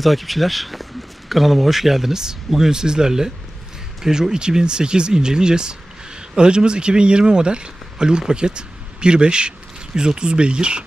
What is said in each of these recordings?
Sevgili takipçiler, kanalıma hoş geldiniz. Bugün sizlerle Peugeot 2008 inceleyeceğiz. Aracımız 2020 model Allure paket 1.5 130 beygir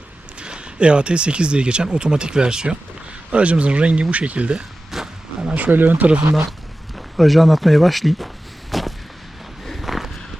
EAT 8 diye geçen otomatik versiyon. Aracımızın rengi bu şekilde. Hemen şöyle ön tarafından aracı anlatmaya başlayayım.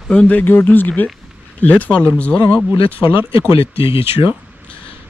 Önde gördüğünüz gibi led farlarımız var ama bu led farlar Eco diye geçiyor.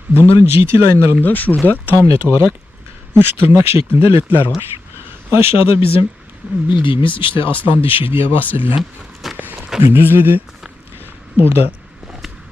Bunların GT line'larında şurada tam led olarak 3 tırnak şeklinde ledler var. Aşağıda bizim bildiğimiz işte aslan dişi diye bahsedilen gündüz ledi. Burada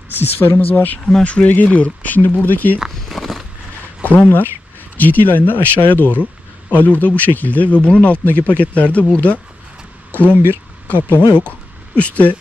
sis farımız var. Hemen şuraya geliyorum. Şimdi buradaki kromlar GT line'da aşağıya doğru. Alur'da bu şekilde ve bunun altındaki paketlerde burada krom bir kaplama yok. Üste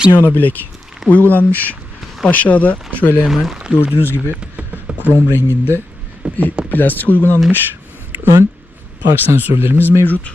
piyano bilek uygulanmış. Aşağıda şöyle hemen gördüğünüz gibi krom renginde bir plastik uygulanmış. Ön park sensörlerimiz mevcut.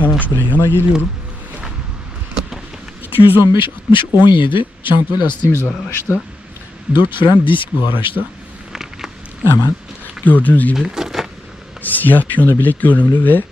Hemen şöyle yana geliyorum. 215 60 17 jant ve lastiğimiz var araçta. 4 fren disk bu araçta. Hemen gördüğünüz gibi siyah piyano bilek görünümlü ve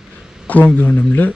krom görünümlü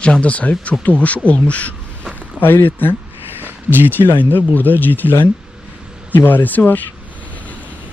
janta sahip. Çok da hoş olmuş. Ayrıca GT Line'da burada GT Line ibaresi var.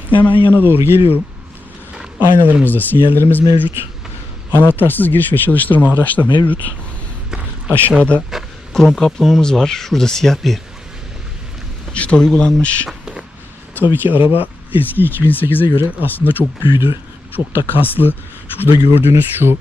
Hemen yana doğru geliyorum. Aynalarımızda sinyallerimiz mevcut. Anahtarsız giriş ve çalıştırma araçta mevcut. Aşağıda krom kaplamamız var. Şurada siyah bir çıta uygulanmış. Tabii ki araba eski 2008'e göre aslında çok büyüdü. Çok da kaslı. Şurada gördüğünüz şu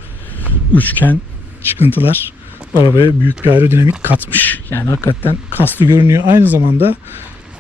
üçgen çıkıntılar arabaya büyük bir aerodinamik katmış. Yani hakikaten kaslı görünüyor. Aynı zamanda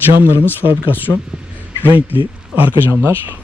camlarımız fabrikasyon renkli arka camlar.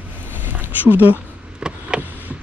Şurada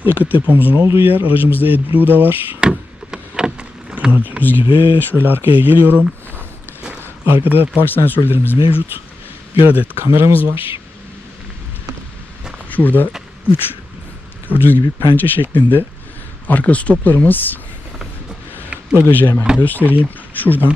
yakıt depomuzun olduğu yer. Aracımızda AdBlue da var. Gördüğünüz gibi şöyle arkaya geliyorum. Arkada park sensörlerimiz mevcut. Bir adet kameramız var. Şurada 3 gördüğünüz gibi pençe şeklinde arka stoplarımız bagajı hemen göstereyim. Şuradan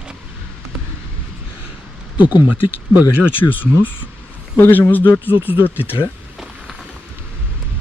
dokunmatik bagajı açıyorsunuz. Bagajımız 434 litre.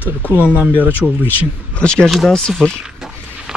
Tabi kullanılan bir araç olduğu için. Araç gerçi daha sıfır.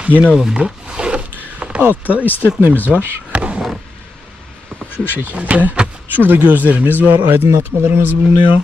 Yeni alındı. Altta istetmemiz var. Şu şekilde. Şurada gözlerimiz var. Aydınlatmalarımız bulunuyor.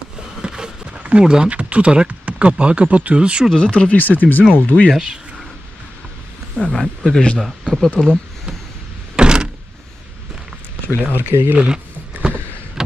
Buradan tutarak kapağı kapatıyoruz. Şurada da trafik setimizin olduğu yer. Hemen bagajı da kapatalım. Şöyle arkaya gelelim.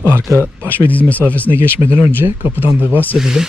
Arka baş ve diz mesafesine geçmeden önce kapıdan da bahsedelim.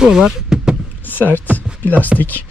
Buralar sert plastik.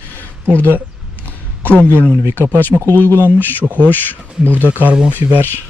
Burada krom görünümlü bir kapı açma kolu uygulanmış. Çok hoş. Burada karbon fiber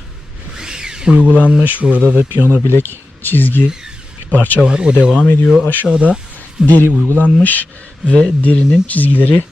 uygulanmış. Burada da piyano bilek çizgi bir parça var. O devam ediyor. Aşağıda deri uygulanmış ve derinin çizgileri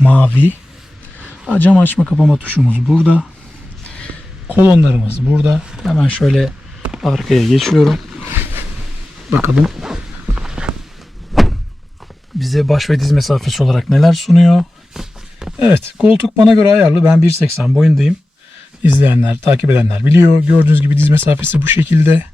mavi. Cam açma kapama tuşumuz burada. Kolonlarımız burada. Hemen şöyle arkaya geçiyorum. Bakalım bize baş ve diz mesafesi olarak neler sunuyor. Evet koltuk bana göre ayarlı. Ben 1.80 boyundayım. İzleyenler, takip edenler biliyor. Gördüğünüz gibi diz mesafesi bu şekilde.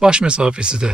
Baş mesafesi de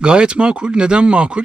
gayet makul. Neden makul?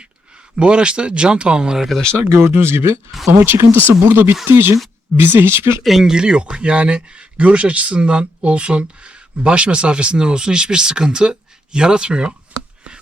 Bu araçta cam tavan var arkadaşlar gördüğünüz gibi. Ama çıkıntısı burada bittiği için bize hiçbir engeli yok. Yani görüş açısından olsun, baş mesafesinden olsun hiçbir sıkıntı yaratmıyor.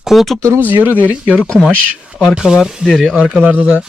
Koltuklarımız yarı deri, yarı kumaş. Arkalar deri. Arkalarda da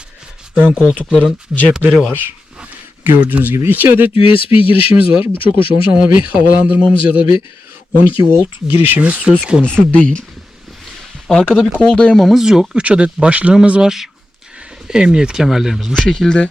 ön koltukların cepleri var. Gördüğünüz gibi. iki adet USB girişimiz var. Bu çok hoş olmuş ama bir havalandırmamız ya da bir 12 volt girişimiz söz konusu değil. Arkada bir kol dayamamız yok. 3 adet başlığımız var. Emniyet kemerlerimiz bu şekilde.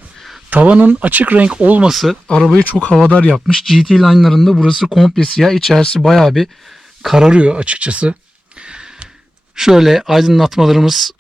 Tavanın açık renk olması arabayı çok havadar yapmış. GT line'larında burası komple siyah. İçerisi bayağı bir kararıyor açıkçası. Şöyle aydınlatmalarımız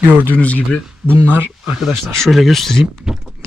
gördüğünüz gibi bunlar arkadaşlar şöyle göstereyim.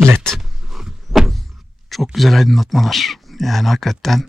LED. Çok güzel aydınlatmalar. Yani hakikaten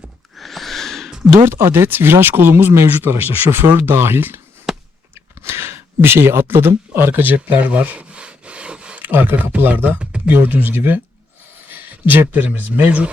4 adet viraj kolumuz mevcut araçta. Şoför dahil. Bir şeyi atladım. Arka cepler var. Arka kapılarda gördüğünüz gibi ceplerimiz mevcut.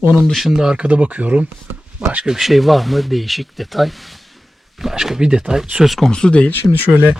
Onun dışında arkada bakıyorum. Başka bir şey var mı? Değişik detay Başka bir detay söz konusu değil. Şimdi şöyle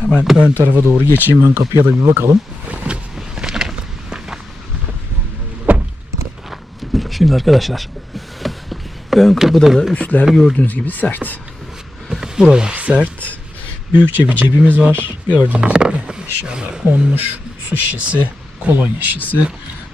hemen ön tarafa doğru geçeyim. Ön kapıya da bir bakalım. Şimdi arkadaşlar ön kapıda da üstler gördüğünüz gibi sert. Buralar sert. Büyükçe bir cebimiz var. Gördüğünüz gibi eşyalar konmuş. Su şişesi, kolonya şişesi.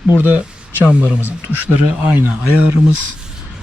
Burada camlarımızın tuşları, ayna ayarımız.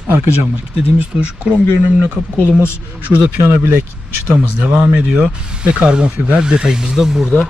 Arka camlar dediğimiz tuş. Krom görünümlü kapı kolumuz. Şurada piyano bilek çıtamız devam ediyor. Ve karbon fiber detayımız da burada.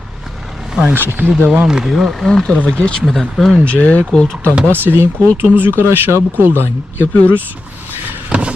Aynı şekilde devam ediyor. Ön tarafa geçmeden önce koltuktan bahsedeyim. Koltuğumuz yukarı aşağı bu koldan yapıyoruz.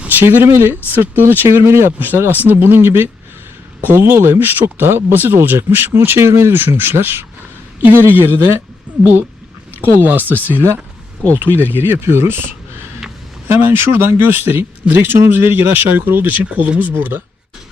Çevirmeli, sırtlığını çevirmeli yapmışlar. Aslında bunun gibi kollu olaymış çok daha basit olacakmış. Bunu çevirmeli düşünmüşler. İleri geri de bu kol vasıtasıyla koltuğu ileri geri yapıyoruz. Hemen şuradan göstereyim. Direksiyonumuz ileri geri aşağı yukarı olduğu için kolumuz burada.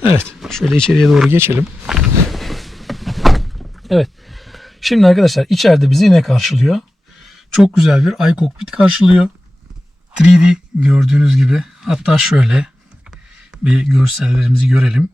Evet. Şöyle içeriye doğru geçelim. Evet. Şimdi arkadaşlar içeride bizi ne karşılıyor? Çok güzel bir iCockpit karşılıyor. 3D gördüğünüz gibi. Hatta şöyle bir görsellerimizi görelim.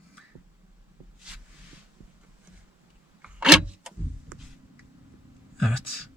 Evet.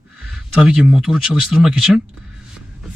Tabii ki motoru çalıştırmak için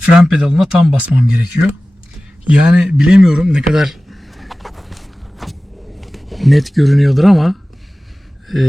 fren pedalına tam basmam gerekiyor. Yani bilemiyorum ne kadar net görünüyordur ama e,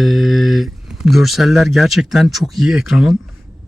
görseller gerçekten çok iyi ekranın.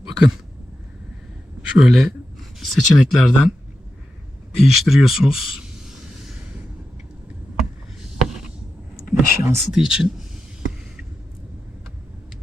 Bakın şöyle seçeneklerden değiştiriyorsunuz. Güneş yansıdığı için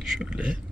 şöyle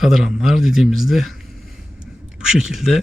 kadranlar dediğimizde bu şekilde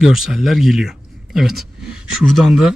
görseller geliyor. Evet. Şuradan da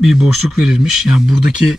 bir boşluk verilmiş. Yani buradaki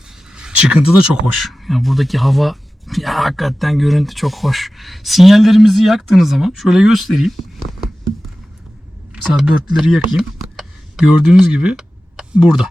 çıkıntı da çok hoş. Yani buradaki hava ya hakikaten görüntü çok hoş. Sinyallerimizi yaktığınız zaman şöyle göstereyim. Mesela dörtleri yakayım. Gördüğünüz gibi burada.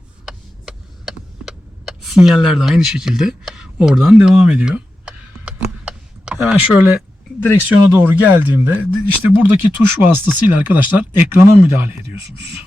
Sinyaller de aynı şekilde oradan devam ediyor. Hemen şöyle direksiyona doğru geldiğimde işte buradaki tuş vasıtasıyla arkadaşlar ekrana müdahale ediyorsunuz.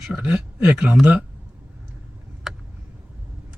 Şöyle ekranda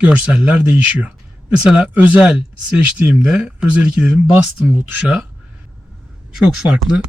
görseller değişiyor. Mesela özel seçtiğimde özel 2 dedim bastım bu tuşa. Çok farklı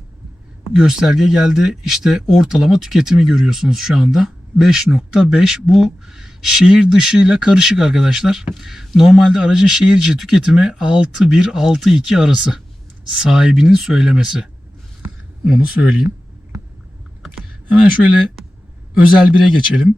gösterge geldi. İşte ortalama tüketimi görüyorsunuz şu anda. 5.5 bu şehir dışıyla karışık arkadaşlar. Normalde aracın şehir içi tüketimi 6.1-6.2 arası. Sahibinin söylemesi. Onu söyleyeyim. Hemen şöyle özel 1'e geçelim.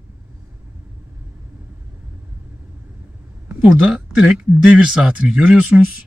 Burada direkt devir saatini görüyorsunuz.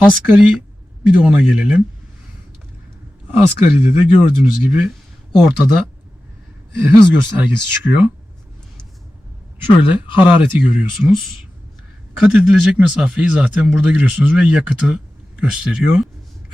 Asgari bir de ona gelelim. Asgari'de de gördüğünüz gibi ortada e, hız göstergesi çıkıyor. Şöyle harareti görüyorsunuz. Kat edilecek mesafeyi zaten burada görüyorsunuz ve yakıtı gösteriyor.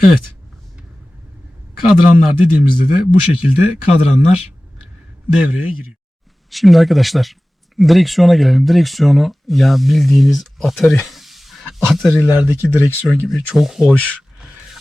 Evet. Kadranlar dediğimizde de bu şekilde kadranlar devreye giriyor. Şimdi arkadaşlar direksiyona gelelim. Direksiyonu ya bildiğiniz Atari Atari'lerdeki direksiyon gibi çok hoş.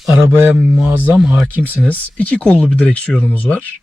Arabaya muazzam hakimsiniz. İki kollu bir direksiyonumuz var.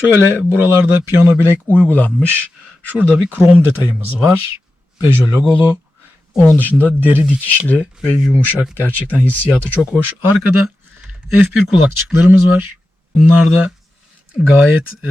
Şöyle buralarda piyano bilek uygulanmış. Şurada bir krom detayımız var. Peugeot logolu. Onun dışında deri dikişli ve yumuşak. Gerçekten hissiyatı çok hoş. Arkada F1 kulakçıklarımız var. Bunlar da gayet e,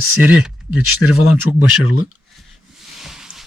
seri. Geçişleri falan çok başarılı.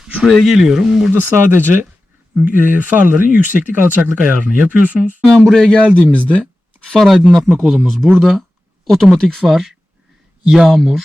Şuraya geliyorum. Burada sadece e, farların yükseklik alçaklık ayarını yapıyorsunuz. Hemen buraya geldiğimizde far aydınlatma kolumuz burada. Otomatik far, yağmur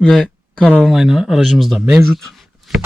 ve kararan ayna aracımızda mevcut.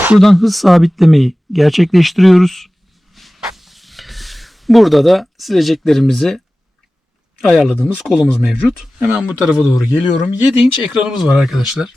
Şuradan hız sabitlemeyi gerçekleştiriyoruz. Burada da sileceklerimizi ayarladığımız kolumuz mevcut. Hemen bu tarafa doğru geliyorum. 7 inç ekranımız var arkadaşlar.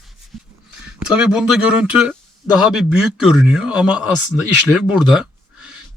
Tabi bunda görüntü daha bir büyük görünüyor ama aslında işlev burada.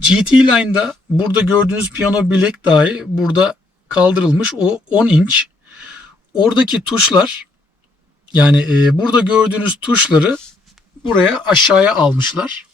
GT Line'da burada gördüğünüz piyano bilek dahi burada kaldırılmış. O 10 inç. Oradaki tuşlar yani e, burada gördüğünüz tuşları buraya aşağıya almışlar.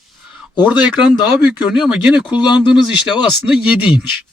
Orada ekran daha büyük görünüyor ama gene kullandığınız işlev aslında 7 inç.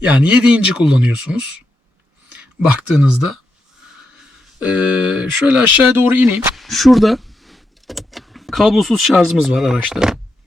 Yani 7 inci kullanıyorsunuz. baktığınızda. Ee, şöyle aşağıya doğru ineyim. Şurada kablosuz şarjımız var araçta.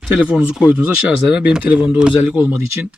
Telefonunuzu koyduğunuzda şarj eder. Benim telefonumda özellik olmadığı için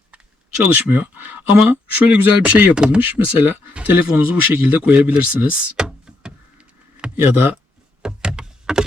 çalışmıyor. Ama şöyle güzel bir şey yapılmış. Mesela telefonunuzu bu şekilde koyabilirsiniz. Ya da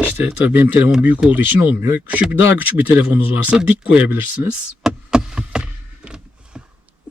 işte tabii benim telefon büyük olduğu için olmuyor. Küçük daha küçük bir telefonunuz varsa dik koyabilirsiniz.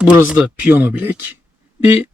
Burası da piyano bilek. Bir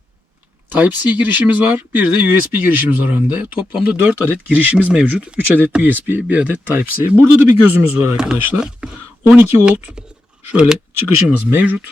Type-C girişimiz var. Bir de USB girişimiz var önde. Toplamda 4 adet girişimiz mevcut. 3 adet USB, 1 adet Type-C. Burada da bir gözümüz var arkadaşlar. 12 volt şöyle çıkışımız mevcut.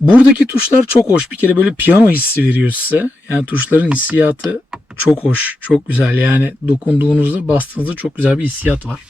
Buradaki tuşlar çok hoş. Bir kere böyle piyano hissi veriyor size. Yani tuşların hissiyatı çok hoş. Çok güzel. Yani dokunduğunuzda bastığınızda çok güzel bir hissiyat var.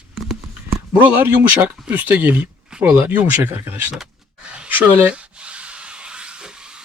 Buralar yumuşak. Üste geleyim. Buralar yumuşak arkadaşlar. Şöyle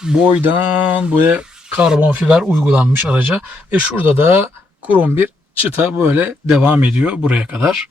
boydan boya karbon fiber uygulanmış araca. Ve şurada da krom bir çıta böyle devam ediyor buraya kadar.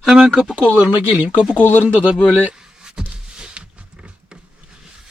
Hemen kapı kollarına geleyim. Kapı kollarında da böyle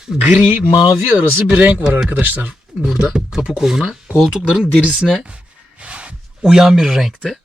gri mavi arası bir renk var arkadaşlar burada kapı koluna. Koltukların derisine uyan bir renkte.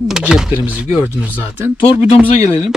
Bu ceplerimizi gördünüz zaten. Torpidomuza gelelim.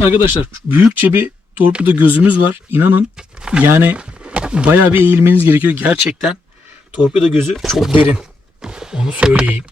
Arkadaşlar büyükçe bir torpido gözümüz var. İnanın yani bayağı bir eğilmeniz gerekiyor. Gerçekten torpido gözü çok derin. Onu söyleyeyim.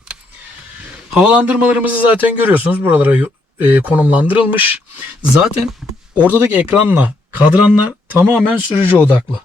Havalandırmalarımızı zaten görüyorsunuz. Buralara e, konumlandırılmış. Zaten oradaki ekranla kadranlar tamamen sürücü odaklı.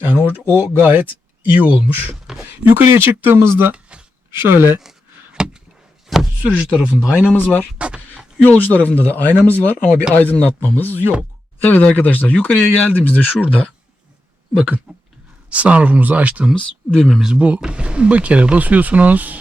Yani o, o gayet iyi olmuş. Yukarıya çıktığımızda şöyle sürücü tarafında aynamız var. Yolcu tarafında da aynamız var ama bir aydınlatmamız yok. Evet arkadaşlar yukarıya geldiğimizde şurada bakın sunroofumuzu açtığımız düğmemiz bu. Bir kere basıyorsunuz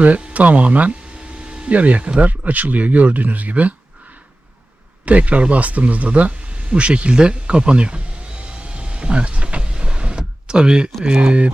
ve tamamen yarıya kadar açılıyor gördüğünüz gibi. Tekrar bastığımızda da bu şekilde kapanıyor. Evet. Tabi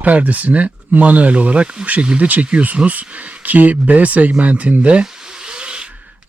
perdesini manuel olarak bu şekilde çekiyorsunuz ki B segmentinde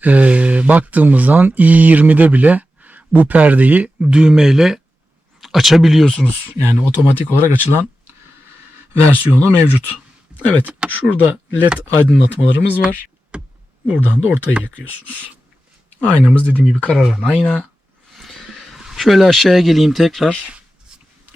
e, baktığımız zaman i20'de bile bu perdeyi düğmeyle açabiliyorsunuz. Yani otomatik olarak açılan versiyonu mevcut. Evet şurada led aydınlatmalarımız var. Buradan da ortayı yakıyorsunuz. Aynamız dediğim gibi kararan ayna. Şöyle aşağıya geleyim tekrar.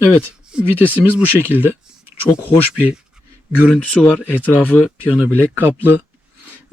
Evet vitesimiz bu şekilde. Çok hoş bir görüntüsü var. Etrafı piyano bilek kaplı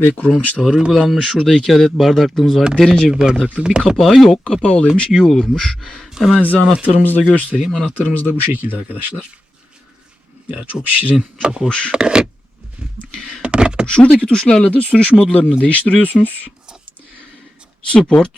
ve krom çıtalar uygulanmış. Şurada iki adet bardaklığımız var. Derince bir bardaklık. Bir kapağı yok. Kapağı olaymış iyi olurmuş. Hemen size anahtarımızı da göstereyim. Anahtarımız da bu şekilde arkadaşlar. Ya çok şirin, çok hoş. Şuradaki tuşlarla da sürüş modlarını değiştiriyorsunuz. Sport,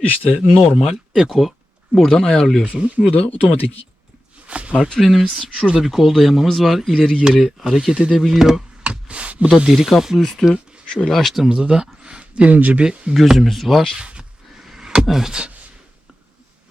işte normal, eco buradan ayarlıyorsunuz. Burada otomatik park frenimiz. Şurada bir kol dayamamız var. İleri geri hareket edebiliyor. Bu da deri kaplı üstü. Şöyle açtığımızda da derince bir gözümüz var. Evet.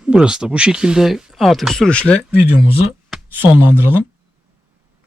Burası da bu şekilde. Artık sürüşle videomuzu sonlandıralım.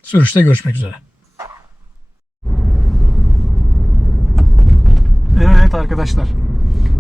Sürüşte görüşmek üzere. Evet arkadaşlar.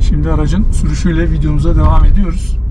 Şimdi aracın sürüşüyle videomuza devam ediyoruz.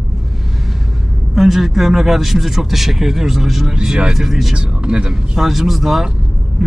Öncelikle Emre kardeşimize çok teşekkür ediyoruz aracını Rica getirdiği ederim. için. Ne demek? Aracımız daha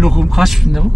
lokum kaç binde bu?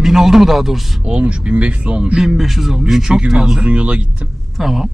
Ee, 1000 oldu mu daha doğrusu? Olmuş 1500 olmuş. 1500 olmuş. Dün çok çünkü bir taze. uzun yola gittim. Tamam.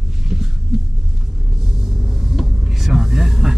Bir saniye. Heh.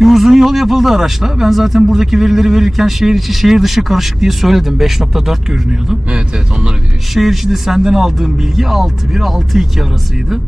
Bir uzun yol yapıldı araçla. Ben zaten buradaki verileri verirken şehir içi şehir dışı karışık diye söyledim. 5.4 görünüyordu. Evet evet onları veriyor. Şehir içi de senden aldığım bilgi 6.1 6.2 arasıydı.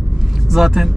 Zaten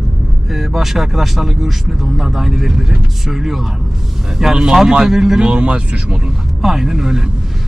başka arkadaşlarla görüştüğümde de onlar da aynı verileri söylüyorlardı. Evet, Yani onun fabrika normal, verileri- normal sürüş modunda. Aynen öyle.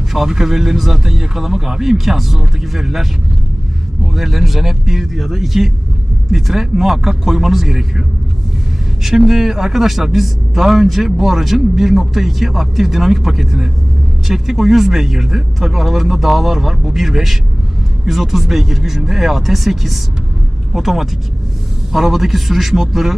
Fabrika verilerini zaten yakalamak abi imkansız. Oradaki veriler o verilerin üzerine bir ya da iki litre muhakkak koymanız gerekiyor. Şimdi arkadaşlar biz daha önce bu aracın 1.2 aktif dinamik paketini çektik. O 100 beygirdi. Tabi aralarında dağlar var. Bu 1.5 130 beygir gücünde E EAT 8 otomatik. Arabadaki sürüş modları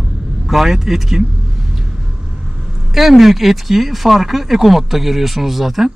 gayet etkin. En büyük etkiyi farkı Eco modda görüyorsunuz zaten.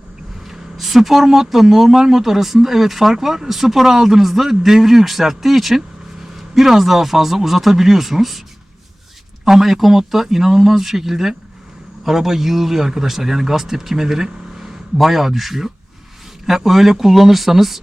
Spor modla normal mod arasında evet fark var. Spor'a aldığınızda devri yükselttiği için biraz daha fazla uzatabiliyorsunuz. Ama Eco modda inanılmaz bir şekilde araba yığılıyor arkadaşlar. Yani gaz tepkimeleri bayağı düşüyor. Ha, öyle kullanırsanız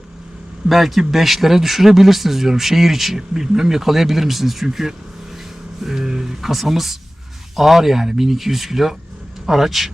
belki 5'lere düşürebilirsiniz diyorum. Şehir içi. Bilmiyorum yakalayabilir misiniz? Çünkü e, kasamız ağır yani 1200 kilo araç.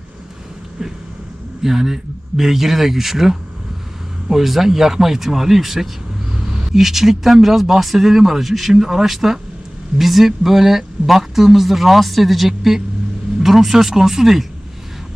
Yani beygiri de güçlü. O yüzden yakma ihtimali yüksek. İşçilikten biraz bahsedelim aracın. Şimdi araçta bizi böyle baktığımızda rahatsız edecek bir durum söz konusu değil.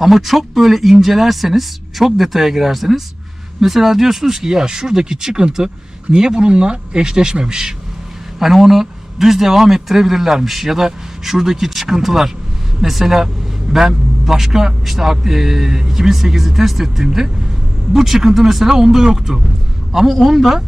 Ama çok böyle incelerseniz, çok detaya girerseniz mesela diyorsunuz ki ya şuradaki çıkıntı niye bununla eşleşmemiş? Hani onu düz devam ettirebilirlermiş ya da şuradaki çıkıntılar mesela ben başka işte e, 2008'i test ettiğimde bu çıkıntı mesela onda yoktu. Ama onda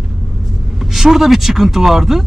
şurada bir çıkıntı vardı.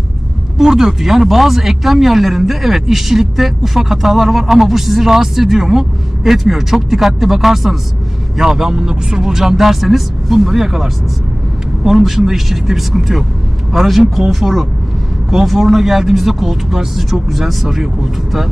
Burada yoktu. Yani bazı eklem yerlerinde evet işçilikte ufak hatalar var ama bu sizi rahatsız ediyor mu? Etmiyor. Çok dikkatli bakarsanız ya ben bunda kusur bulacağım derseniz bunları yakalarsınız. Onun dışında işçilikte bir sıkıntı yok. Aracın konforu. Konforuna geldiğimizde koltuklar sizi çok güzel sarıyor. Koltukta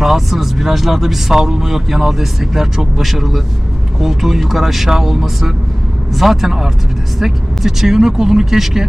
rahatsınız. Virajlarda bir savrulma yok. Yanal destekler çok başarılı. Koltuğun yukarı aşağı olması zaten artı bir destek. İşte çevirme kolunu keşke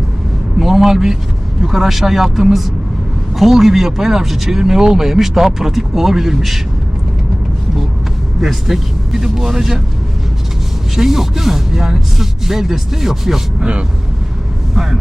normal bir yukarı aşağı yaptığımız kol gibi yapaylarmış. Çevirme olmayamış. Daha pratik olabilirmiş. Bu destek. Bir de bu araca şey yok değil mi? Yani sırt bel desteği yok. Yok. Evet. Aynen.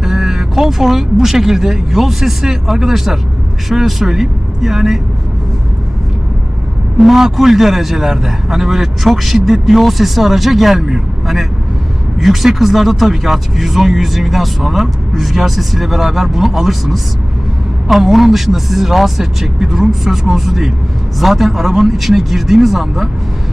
Ee, konforu bu şekilde. Yol sesi arkadaşlar şöyle söyleyeyim. Yani makul derecelerde. Hani böyle çok şiddetli yol sesi araca gelmiyor. Hani yüksek hızlarda tabii ki artık 110-120'den sonra rüzgar sesiyle beraber bunu alırsınız. Ama onun dışında sizi rahatsız edecek bir durum söz konusu değil. Zaten arabanın içine girdiğiniz anda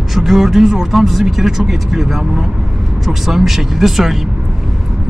şu gördüğünüz ortam sizi bir kere çok etkiliyor. Ben bunu çok samimi bir şekilde söyleyeyim.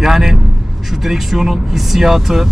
Yani şu direksiyonun hissiyatı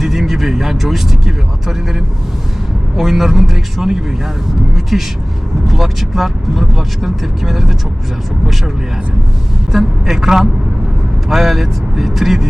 dediğim gibi yani joystick gibi Atari'lerin oyunlarının direksiyonu gibi yani müthiş. Bu kulakçıklar, bunların kulakçıkların tepkimeleri de çok güzel, çok başarılı yani. Zaten ekran hayalet e, 3D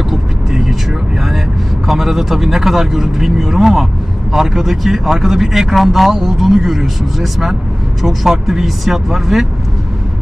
iCockpit diye geçiyor. Yani kamerada tabii ne kadar göründü bilmiyorum ama arkadaki arkada bir ekran daha olduğunu görüyorsunuz resmen. Çok farklı bir hissiyat var ve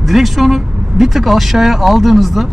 direksiyonu bir tık aşağıya aldığınızda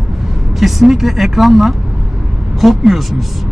kesinlikle ekranla kopmuyorsunuz.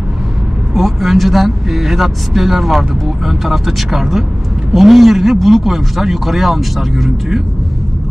O önceden e, head-up display'ler vardı. Bu ön tarafta çıkardı. Onun yerine bunu koymuşlar. Yukarıya almışlar görüntüyü.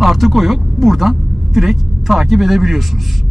Artık o yok. Buradan direkt takip edebiliyorsunuz.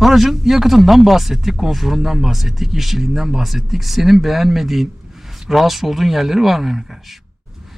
Aracın yakıtından bahsettik, konforundan bahsettik, işçiliğinden bahsettik. Senin beğenmediğin, rahatsız olduğun yerleri var mı?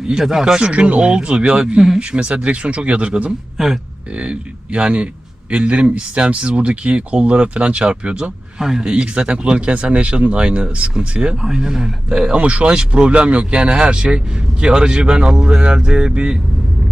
İlk Ya da birkaç gün oldu. Bir, mesela direksiyonu çok yadırgadım. Evet, Ee, yani ellerim istemsiz buradaki kollara falan çarpıyordu. aynen. Ee, ilk zaten kullanırken sen de yaşadın aynı sıkıntıyı. Aynen öyle. Ee, ama şu an hiç problem yok. Yani her şey ki aracı ben alalı herhalde bir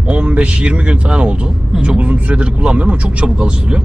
15-20 gün falan oldu. Hı hı. Çok uzun süredir kullanmıyorum ama çok çabuk alışılıyor.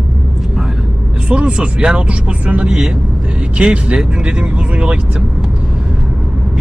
Aynen. E, sorunsuz. Yani oturuş pozisyonları iyi. E, keyifli. Dün dediğim gibi uzun yola gittim.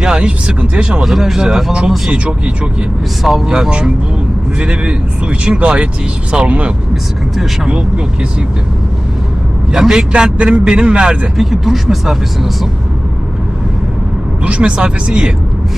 Yani hiçbir sıkıntı yaşamadım. Virajlarda Güzel. falan Çok nasıl? iyi, çok iyi, çok iyi. Bir savrulma, Ya şimdi bu düzeyde bir su için gayet iyi. Hiçbir savrulma yok. bir sıkıntı yaşamadım. Yok yok kesinlikle. Ya Duruş- beklentilerimi benim verdi. Peki duruş mesafesi nasıl? Duruş mesafesi iyi.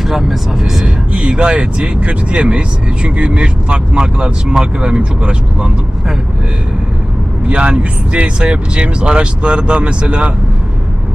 Fren mesafesi. Ee, iyi, gayet iyi. Kötü diyemeyiz. E, Çünkü mevcut farklı markalarda şimdi marka vermeyeyim çok araç kullandım. evet. Ee, yani üst düzey sayabileceğimiz araçlarda mesela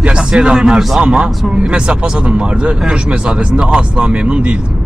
ya sedanlardı ama ya, mesela Passat'ım vardı. Evet. Duruş mesafesinde asla memnun değildim.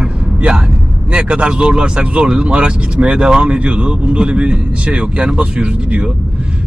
evet. Yani ne kadar zorlarsak zorlayalım araç gitmeye devam ediyordu. Bunda öyle bir şey yok. Yani basıyoruz gidiyor.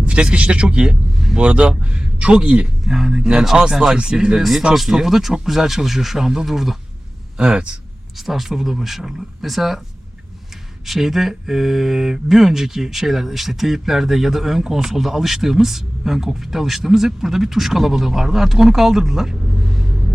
Vites geçişleri çok iyi. Bu arada çok iyi. Yani, gerçekten asla hissedilir değil, iyi. stop'u da çok güzel çalışıyor şu anda durdu. Evet. Start stop'u da başarılı. Mesela şeyde e, bir önceki şeylerde işte teyiplerde ya da ön konsolda alıştığımız, ön kokpitte alıştığımız hep burada bir tuş kalabalığı vardı. Artık onu kaldırdılar.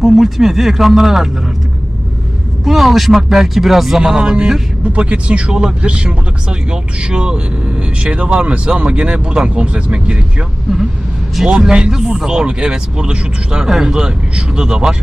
Bu multimedya ekranlara verdiler artık. Buna alışmak belki biraz zaman Yani alabilir. Bu paket için şu olabilir. Şimdi burada kısa yol tuşu e, şeyde var mesela ama gene buradan kontrol etmek gerekiyor. Hı hı. O bir burada zorluk. var. Evet burada şu tuşlar Evet. onda şurada da var.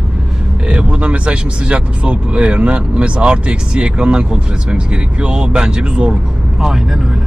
Ee, burada mesela şimdi sıcaklık soğukluk ayarını mesela artı eksiği ekrandan kontrol etmemiz gerekiyor. O bence bir zorluk. Aynen öyle.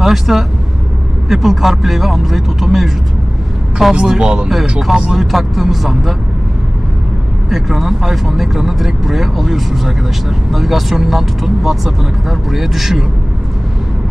Araçta Apple CarPlay ve Android Auto mevcut. Hızlı bağlanıyor, Evet, çok kabloyu hızlı. taktığımız anda ekranın, iPhone'un ekranını direkt buraya alıyorsunuz arkadaşlar. Navigasyonundan tutun WhatsApp'ına kadar buraya düşüyor.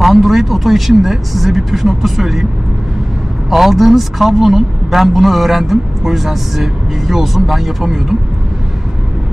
Android Auto için de size bir püf nokta söyleyeyim. Aldığınız kablonun ben bunu öğrendim. O yüzden size bilgi olsun. Ben yapamıyordum.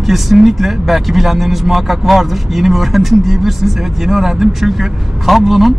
Kesinlikle belki bilenleriniz muhakkak vardır. Yeni mi öğrendin diyebilirsiniz. Evet yeni öğrendim çünkü kablonun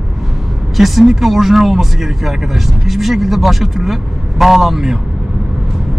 kesinlikle orijinal olması gerekiyor arkadaşlar. Hiçbir şekilde başka türlü bağlanmıyor.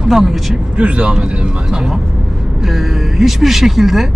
Buradan mı geçeyim? Düz devam edelim bence. Tamam. Ee, hiçbir şekilde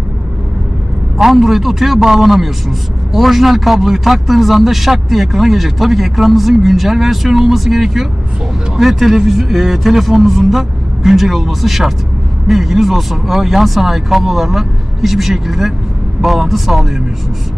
Android Auto'ya bağlanamıyorsunuz. Orijinal kabloyu taktığınız anda şak diye ekrana gelecek. Tabii ki ekranınızın güncel versiyonu olması gerekiyor Son devam ve televizyon e, telefonunuzun da güncel olması şart. Bilginiz olsun. O yan sanayi kablolarla hiçbir şekilde bağlantı sağlayamıyorsunuz.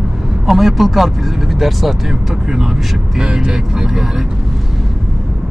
Ama Apple CarPlay'de bir ders zaten yok. Takıyorsun abi şık diye Evet, evet, ekrana evet, yani. evet.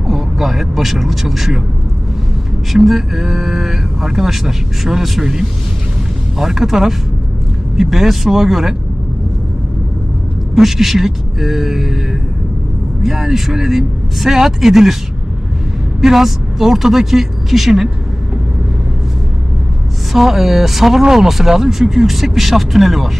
O gayet başarılı çalışıyor. Şimdi e, arkadaşlar şöyle söyleyeyim. Arka taraf bir B SUV'a göre 3 kişilik e, yani şöyle diyeyim seyahat edilir. Biraz ortadaki kişinin sa- e, sabırlı olması lazım. Çünkü yüksek bir şaft tüneli var.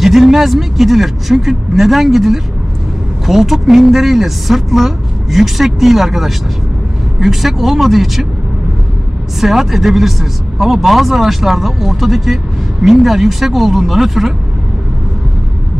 Gidilmez mi? Gidilir. Çünkü neden gidilir? Koltuk minderiyle sırtlığı yüksek değil arkadaşlar. Yüksek olmadığı için seyahat edebilirsiniz. Ama bazı araçlarda ortadaki minder yüksek olduğundan ötürü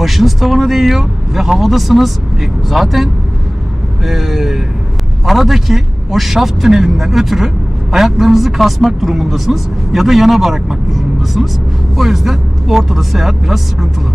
başınız tavana değiyor ve havadasınız. E, zaten e, aradaki o şaft tünelinden ötürü ayaklarınızı kasmak durumundasınız ya da yana bırakmak durumundasınız. O yüzden ortada seyahat biraz sıkıntılı.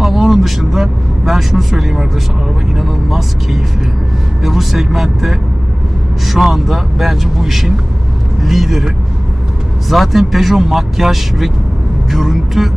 Ama onun dışında ben şunu söyleyeyim arkadaşlar araba inanılmaz keyifli ve bu segmentte şu anda bence bu işin lideri. Zaten Peugeot makyaj ve görüntü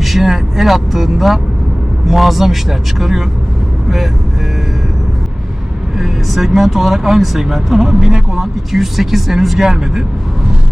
işine el attığında muazzam işler çıkarıyor ve e, segment olarak aynı segment ama binek olan 208 henüz gelmedi.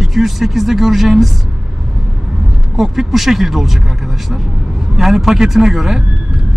208'de göreceğiniz kokpit bu şekilde olacak arkadaşlar. Yani paketine göre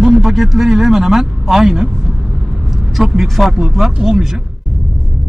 bunun paketleriyle hemen hemen aynı. Çok büyük farklılıklar olmayacak.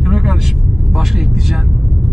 Emre kardeşim başka ekleyeceğin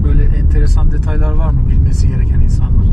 böyle enteresan detaylar var mı bilmesi gereken insanlar?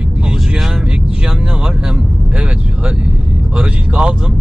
Ekleyeceğim, şey. ekleyeceğim ne var? Hem evet a- aracı ilk aldım.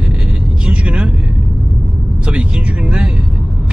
Ee, ikinci günü e, tabii ikinci günde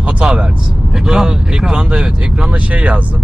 hata verdi. O Ekran, da ekran. ekranda evet ekranda şey yazdı.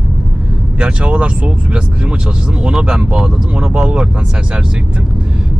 Gerçi havalar soğuktu biraz klima çalıştırdım ona ben bağladım. Ona bağlı olaraktan ser servise gittim.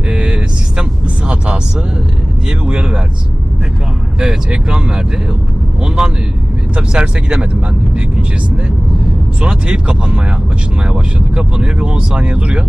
Ee, sistem ısı hatası e, diye bir uyarı verdi. Ekran var. Evet ekran verdi. Ondan e, tabii servise gidemedim ben bir gün içerisinde. Sonra teyip kapanmaya, açılmaya başladı. Kapanıyor bir 10 saniye duruyor.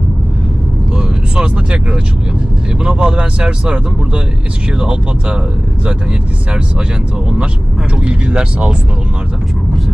Sonrasında tekrar açılıyor. E, Buna bağlı ben servis aradım. Burada Eskişehir'de Alpata zaten yetkili servis, ajanta onlar. Evet. Çok ilgililer sağ olsunlar onlar da. Çok güzel.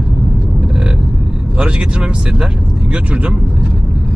Ee, aracı getirmemi istediler. Götürdüm.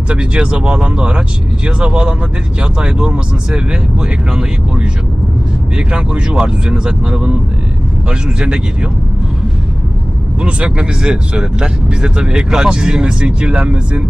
Tabii cihaza bağlandı araç. Cihaza bağlandı dedi ki hatayı doğurmasının sebebi bu ekrandaki koruyucu. Bir ekran koruyucu vardı üzerinde zaten arabanın e, aracın üzerinde geliyor. Bunu sökmemizi söylediler. Biz de tabii ekran çizilmesin, kirlenmesin.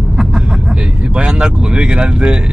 e, bayanlar kullanıyor. Genelde e,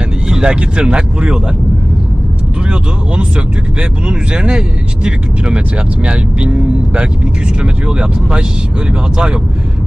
yani illaki tırnak vuruyorlar. Duruyordu. Onu söktük ve bunun üzerine ciddi bir kilometre yaptım. Yani bin, belki 1200 kilometre yol yaptım. Daha hiç öyle bir hata yok.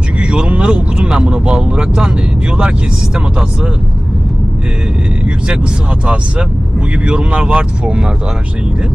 Çünkü yorumları okudum ben buna bağlı olaraktan. E, diyorlar ki sistem hatası, e, yüksek ısı hatası. Bu gibi yorumlar vardı forumlarda araçla ilgili.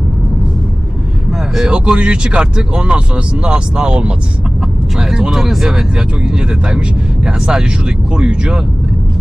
Meğerse E, o koruyucuyu çıkarttık. Ondan sonrasında asla olmadı. Çok evet, onu, enteresan evet ya. çok ince detaymış. Yani sadece şuradaki koruyucu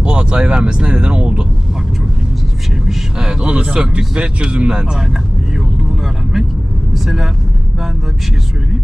o hatayı vermesine neden oldu. Bak çok ilginç bir şeymiş. Evet, onu öğrenmemiz- söktük ve çözümlendi. Aynen. iyi oldu bunu öğrenmek. Mesela ben de bir şey söyleyeyim.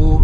O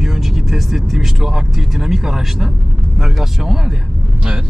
bir önceki test ettiğim işte o aktif dinamik araçta navigasyon vardı ya. Evet.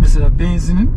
Mesela benzinin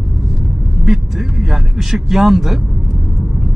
bitti. Yani ışık yandı.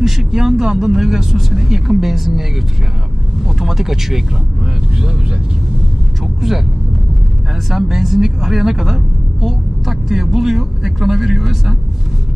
Işık yandığı anda navigasyon seni en yakın benzinliğe götürüyor abi. Otomatik açıyor ekran. Evet, güzel özellik. Çok güzel. Yani sen benzinlik arayana kadar o tak diye buluyor, ekrana veriyor ve sen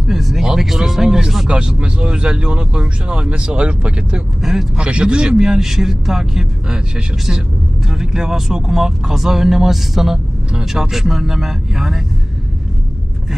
benzine Alt gitmek istiyorsan gidiyorsun. karşılık mesela o özelliği ona koymuşlar ama mesela Ayurt pakette yok. Evet bak Şaşırtıcı. biliyorum yani şerit takip, Evet, şaşırtıcı. işte trafik levhası okuma, kaza önleme asistanı, Evet, çarpışma önleme yani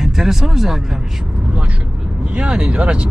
enteresan özelliklermiş. Ulan şöyle. Yani araç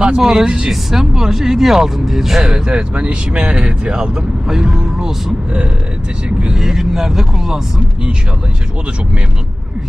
Sen bu, tatmin aracı, edici. sen bu aracı hediye aldın diye düşünüyorum. Evet evet ben eşime hediye aldım. Hayırlı uğurlu olsun. Ee, teşekkür İyi ederim. günlerde kullan. kullansın. İnşallah inşallah. O da çok memnun.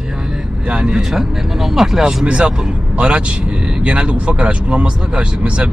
Yani, Yani lütfen memnun olmak lazım. Şimdi mesela yani. araç e, genelde ufak araç kullanmasına karşılık mesela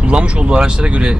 kullanmış olduğu araçlara göre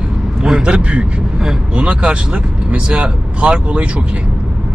boyutları büyük. Evet, Ona karşılık mesela park olayı çok iyi.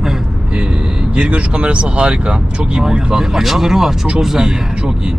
evet. E, geri görüş kamerası harika. Çok iyi Aynen. boyutlandırıyor. Açıları var, çok güzel iyi, yani. Çok iyi.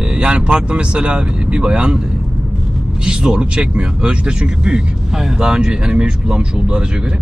E, yani parkta mesela bir bayan hiç zorluk çekmiyor. Ölçüleri çünkü büyük. Aynen. Daha önce hani mevcut kullanmış olduğu araca göre.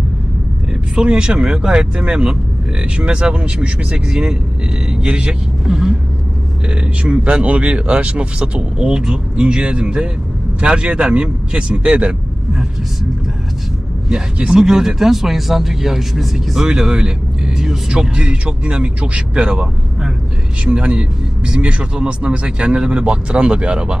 E, bir sorun yaşamıyor. Gayet de memnun. E, şimdi mesela bunun için 3008 yeni e, gelecek. Hı hı. E, şimdi ben onu bir araştırma fırsatı oldu. inceledim de tercih eder miyim? Kesinlikle ederim. Evet, kesinlikle evet. Yani Bunu kesinlikle ederim. gördükten sonra insan diyor ki ya 3008. Öyle öyle. E, Diyorsun çok yani. diri, çok dinamik, çok şık bir araba. Evet, E, şimdi hani bizim yaş ortalamasında mesela kendilerine böyle baktıran da bir araba.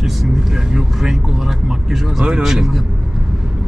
kesinlikle. Yok renk olarak makyaj var zaten Öyle, öyle. çılgın.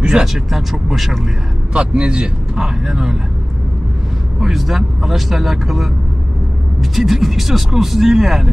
Güzel. Gerçekten çok başarılı yani. Tatmin edici. Aynen öyle. O yüzden araçla alakalı bir tedirginlik söz konusu değil yani.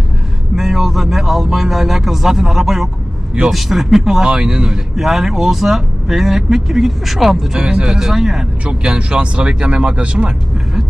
Ne yolda ne almayla alakalı zaten araba yok. Yok. Yetiştiremiyorlar. Aynen öyle. Yani olsa peynir ekmek gibi gidiyor şu anda. Çok Evet, evet, enteresan evet. yani. Çok yani şu an sıra bekleyen benim arkadaşım var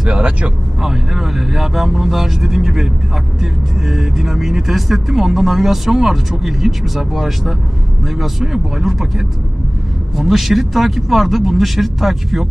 Ve araç yok. Aynen öyle. Ya ben bunun daha önce dediğim gibi aktif e, dinamiğini test ettim. Onda navigasyon vardı. Çok ilginç. Mesela bu araçta navigasyon yok. Bu Alur paket. Onda şerit takip vardı. Bunda şerit takip yok.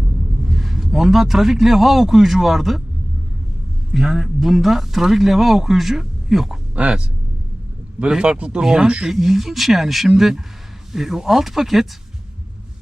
Onda trafik levha okuyucu vardı. Yani bunda trafik levha okuyucu yok. Evet. Böyle E, farklılıklar yani, olmuş. e, ilginç yani. Şimdi e, o alt paket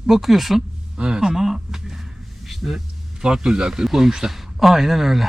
bakıyorsun evet. ama işte Farklı özellikleri koymuşlar. Aynen öyle.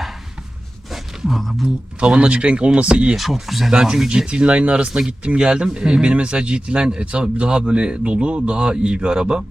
Valla bu Tavanın yani açık renk olması iyi. çok güzel. Ben abi. çünkü GT Line'ın arasında gittim geldim. Hı Ee, hı. Benim mesela GT Line e, daha böyle dolu, daha iyi bir araba.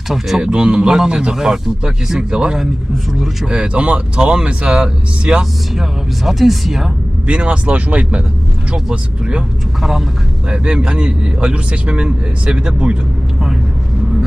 E, tabii çok donanım olarak da tabii var, farklılıklar kesinlikle var. Güvenlik unsurları çok. Evet ama tavan mesela siyah Siyah abi zaten siyah. benim asla hoşuma gitmedi. Çok basık duruyor. Çok karanlık. Ee, Benim hani e, Allure seçmemin e, sebebi de buydu. Aynen.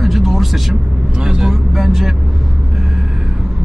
Bence doğru seçim. Evet, Ve bu bence e,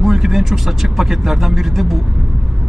bu ülkede en çok satacak paketlerden biri de bu.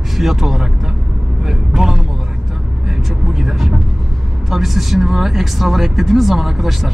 Fiyat olarak da ve donanım olarak da en çok bu gider. Tabii siz şimdi böyle ekstralar eklediğiniz zaman arkadaşlar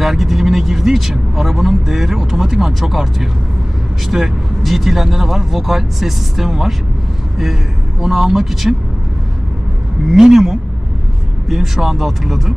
vergi dilimine girdiği için arabanın değeri otomatikman çok artıyor. İşte GT'lerde ne var? Vokal ses sistemi var. E, onu almak için minimum benim şu anda hatırladığım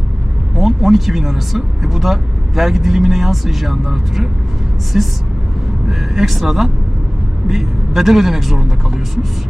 10-12 bin arası. E bu da vergi dilimine yansıyacağından ötürü siz e, ekstradan bir bedel ödemek zorunda kalıyorsunuz.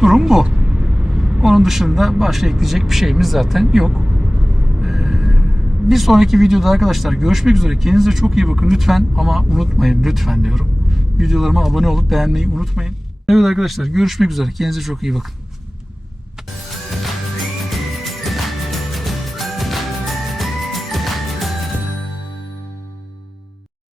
Durum bu. Onun dışında başka ekleyecek bir şeyimiz zaten yok. E, bir sonraki videoda arkadaşlar görüşmek üzere. Kendinize çok iyi bakın lütfen ama unutmayın lütfen diyorum. Videolarıma abone olup beğenmeyi unutmayın. Evet arkadaşlar görüşmek üzere. Kendinize çok iyi bakın.